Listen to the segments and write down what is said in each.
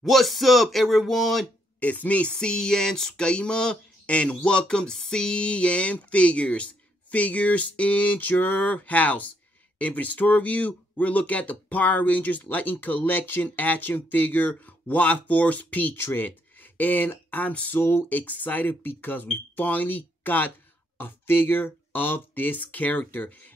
What's up, everyone? It's me, CN Tsukaima, and welcome to CN Figures. Figures in your house. In this tour review, we'll look at the Power Rangers Lightning Collection action figure Y-Force Putrid. And I'm so excited because we finally got a figure of this character.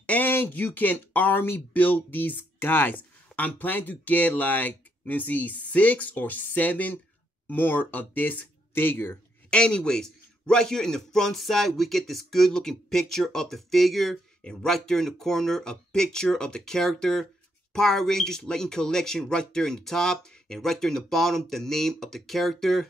And you can army build these guys. I'm planning to get like me see, six or seven more of this figure. Anyways, right here in the front side, we get this good looking picture of the figure. And right there in the corner, a picture of the character. Power Rangers Lightning Collection right there in the top. And right there in the bottom, the name of the character.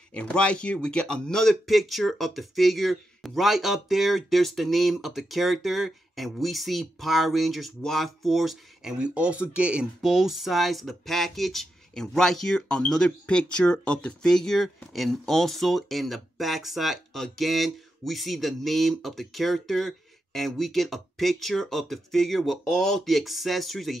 And right here, we get another picture of the figure. Right up there, there's the name of the character. And we see Power Rangers Wild Force. And we also get in both sides of the package. And right here, another picture of the figure. And also in the back side, again, we see the name of the character. And we get a picture of the figure with all the accessories that he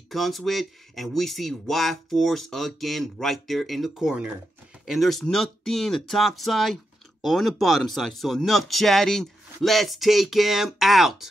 comes with. And we see Wild Force again right there in the corner. And there's nothing in the top side or on the bottom side. So enough chatting. Let's take him out.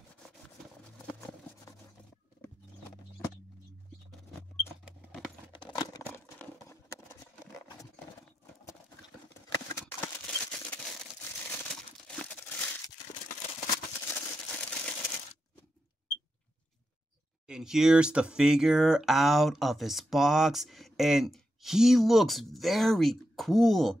And here's the figure out of his box. And he looks very cool.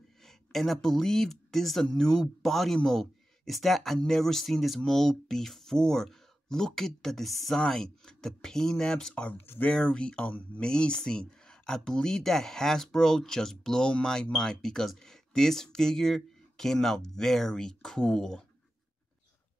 And I believe this is a new body mold. Is that I never seen this mold before. Look at the design. The paint apps are very amazing. I believe that Hasbro just blow my mind because this figure came out very cool.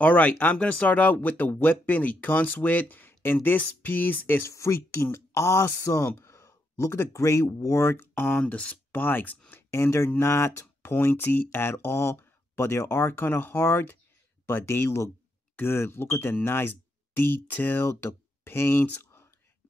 Alright, I'm gonna start out with the weapon he comes with. And this piece is freaking awesome. Look at the great work on the spikes. And they're not pointy at all, but they are kind of hard, but they look good. Look at the nice detail, the paints.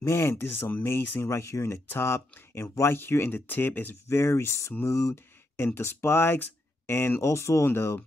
Man, this is amazing right here in the top. And right here in the tip is very smooth. And the spikes and also on the,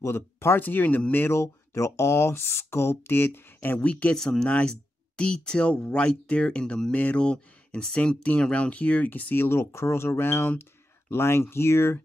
well, the parts here in the middle, they're all sculpted. And we get some nice detail right there in the middle. And same thing around here. You can see a little curls around. Line here.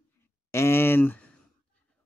And,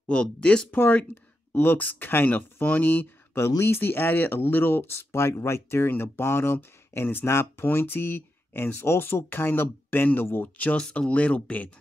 well, this part looks kind of funny. But at least they added a little spike right there in the bottom. And it's not pointy. And it's also kind of bendable. Just a little bit.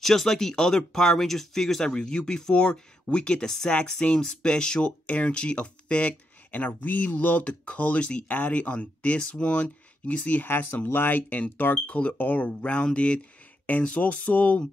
Just like the other Power Rangers figures I reviewed before, we get the exact same special energy effect and I really love the colors they added on this one. You can see it has some light and dark color all around it. And it's also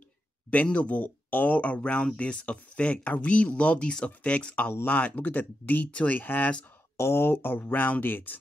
bendable all around this effect. I really love these effects a lot. Look at the detail it has all around it.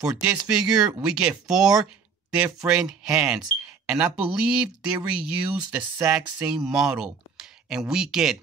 For this figure, we get four different hands. And I believe they reuse the exact same model. And we get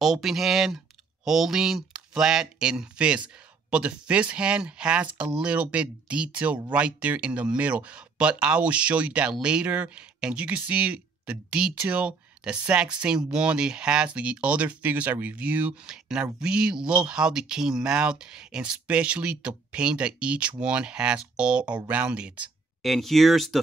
open hand, holding, flat, and fist. But the fifth hand has a little bit detail right there in the middle. But I will show you that later. And you can see the detail, the exact same one it has the other figures I review. And I really love how they came out. And especially the paint that each one has all around it. And here's the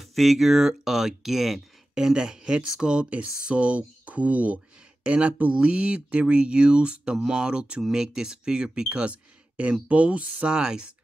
figure again. And the head sculpt is so cool. And I believe they reused the model to make this figure because in both sides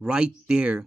right there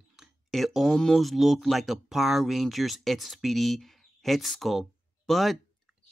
it almost looked like a Power Rangers SPD head sculpt. But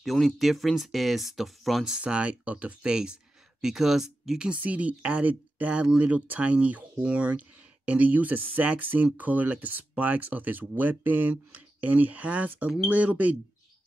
the only difference is the front side of the face because you can see they added that little tiny horn and they use the exact same color like the spikes of his weapon and it has a little bit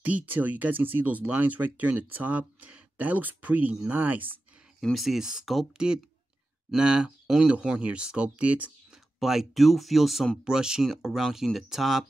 detail. You guys can see those lines right there in the top. That looks pretty nice. Let me see it's sculpted Nah, only the horn here sculpted. But I do feel some brushing around here in the top.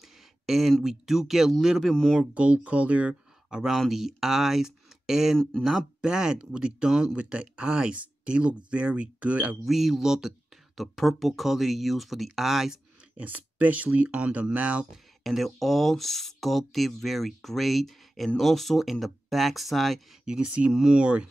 And we do get a little bit more gold color around the eyes. And not bad what they done with the eyes. They look very good. I really love the, the purple color they use for the eyes. Especially on the mouth. and they're all sculpted very great. And also in the back side, you can see more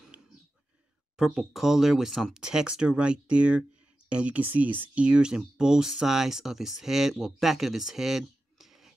purple color with some texture right there. And you can see his ears in both sides of his head, well, back of his head.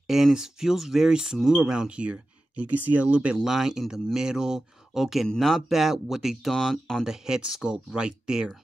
And it feels very smooth around here. And you can see a little bit line in the middle. Okay, not bad what they done on the head sculpt right there.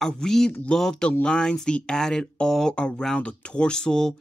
I really love the lines they added all around the torso,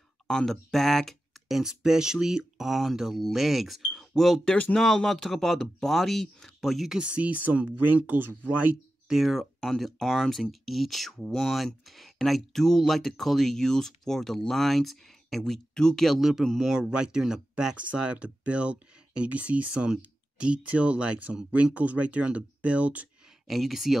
on the back, and especially on the legs. Well, there's not a lot to talk about the body, but you can see some wrinkles right there on the arms in each one. And I do like the color used for the lines. And we do get a little bit more right there in the back side of the belt. And you can see some detail, like some wrinkles right there on the belt. And you can see a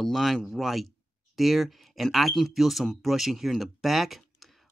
line right there. And I can feel some brushing here in the back,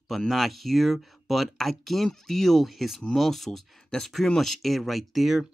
but not here. But I can feel his muscles. That's pretty much it right there.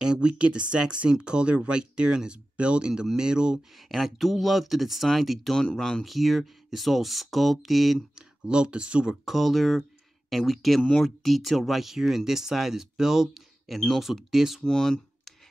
And we get the exact same color right there on his belt in the middle. And i do love the design they done around here. It's all sculpted. Love the silver color. And we get more detail right here in this side of his belt and also this one.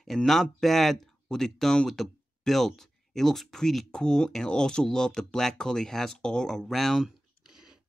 And not bad what they done with the belt. It looks pretty cool and also love the black color it has all around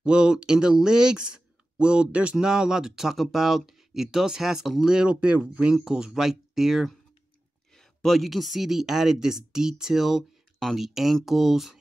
well in the legs well there's not a lot to talk about it does has a little bit of wrinkles right there. But you can see they added this detail on the ankles.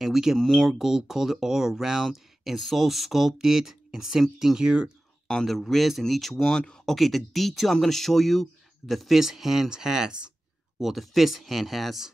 And we get more gold color all around. And so sculpted. And same thing here on the wrist and each one. Okay, the detail I'm going to show you the fist hand has. Well, the fist hand has.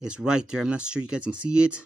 It's right there. I'm not sure you guys can see it.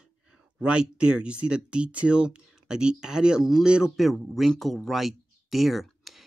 Right there. You see the detail? Like they added a little bit wrinkle right there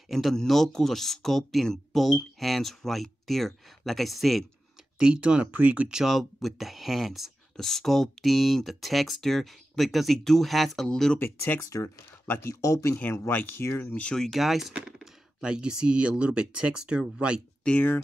and the knuckles are sculpted in both hands right there. Like I said, they done a pretty good job with the hands, the sculpting, the texture, because they do has a little bit texture, like the open hand right here. Let me show you guys. Like you can see a little bit texture right there.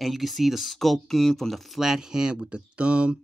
And you can see the sculpting from the flat hand with the thumb.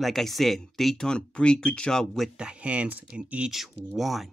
Like I said, they done a pretty good job with the hands in each one.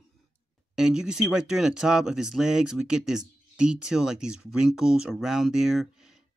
And you can see right there in the top of his legs, we get this detail, like these wrinkles around there.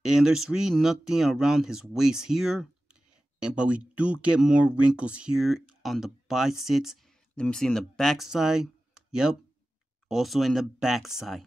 And there's really nothing around his waist here. And But we do get more wrinkles here on the biceps. Let me see in the backside. Yep. Also in the backside.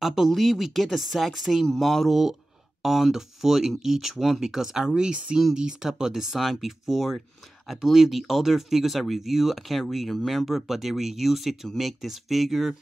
I believe we get the exact same model on the foot in each one because I already seen these type of design before. I believe the other figures I review, I can't really remember, but they reused it to make this figure.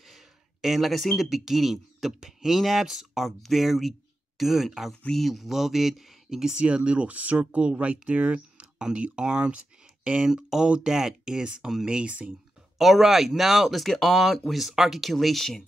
And like I said in the beginning, the paint apps are very good. I really love it. You can see a little circle right there on the arms. And all that is amazing. Alright, now let's get on with his articulation.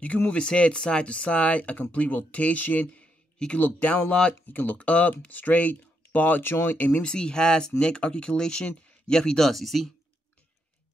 You can move his head side to side, a complete rotation. He can look down a lot, he can look up, straight, ball joint, and maybe see he has neck articulation. Yep, he does, you see?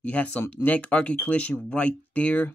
He has some neck articulation right there.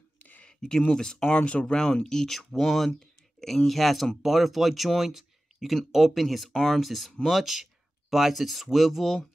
You can move his arms around each one. And he has some butterfly joints. You can open his arms as much. Bicep swivel.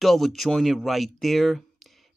Double jointed right there.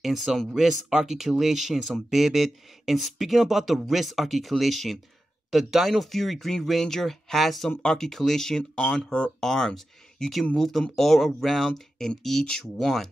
And some wrist articulation, some pivot. And speaking about the wrist articulation, the Dino Fury Green Ranger has some articulation on her arms. You can move them all around in each one.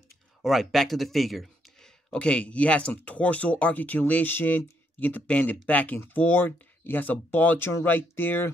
Alright, back to the figure. Okay, he has some torso articulation. You get to bend it back and forth. He has a ball joint right there.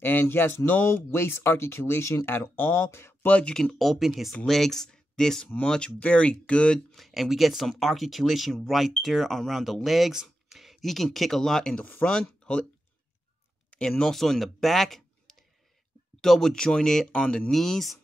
And he has no waist articulation at all. But you can open his legs this much. Very good. And we get some articulation right there around the legs. He can kick a lot in the front. And also in the back double jointed on the knees.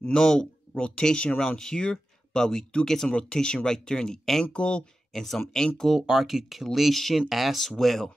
No rotation around here, but we do get some rotation right there in the ankle and some ankle articulation as well.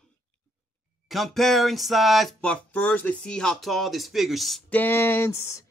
Comparing size, but first let's see how tall this figure stands.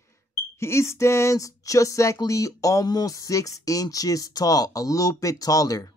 He stands just exactly almost 6 inches tall, a little bit taller.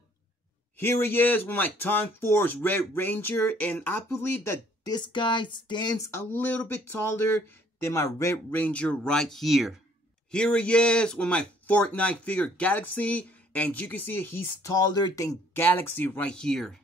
Here he is with my Time Force Red Ranger, and I believe that this guy stands a little bit taller than my Red Ranger right here. Here he is with my Fortnite figure Galaxy. And you can see he's taller than Galaxy right here.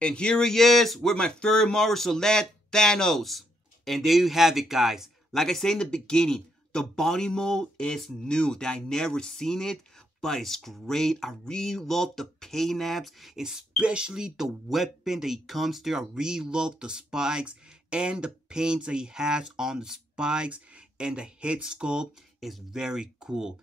And here he is with my third Marvel Select, Thanos. And there you have it, guys. Like I said in the beginning, the body mode is new. That I never seen it, but it's great. I really love the paint apps, especially the weapon that he comes there. I really love the spikes and the paints that he has on the spikes and the head sculpt is very cool.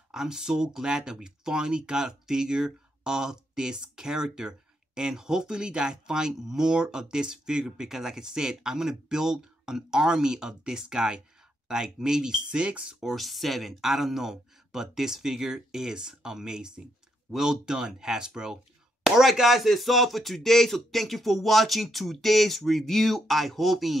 I'm so glad that we finally got a figure of this character and hopefully that I find more of this figure because like I said, I'm going to build an army of this guy like maybe six or seven. I don't know. But this figure is amazing. Well done, Hasbro. Alright guys, that's all for today. So thank you for watching today's review. I hope you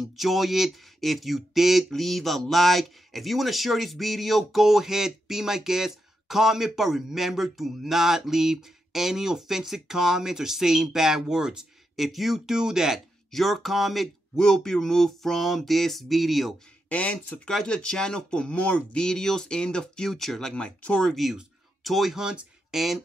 enjoy it. If you did, leave a like. If you want to share this video, go ahead, be my guest. Comment, but remember, do not leave any offensive comments or saying bad words. If you do that, your comment will be removed from this video and subscribe to the channel for more videos in the future like my toy reviews, toy hunts, and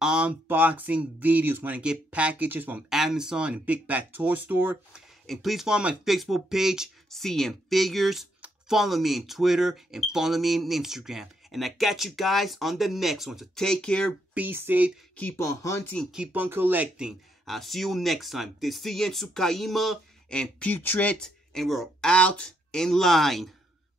unboxing videos when I get packages from Amazon and Big Bad Toy Store. And please follow my Facebook page, CN Figures. Follow me on Twitter and follow me on Instagram. And I got you guys on the next one. So take care, be safe, keep on hunting, keep on collecting. I'll see you next time. This is CN Tsukaima and Putrid, and we're out in line.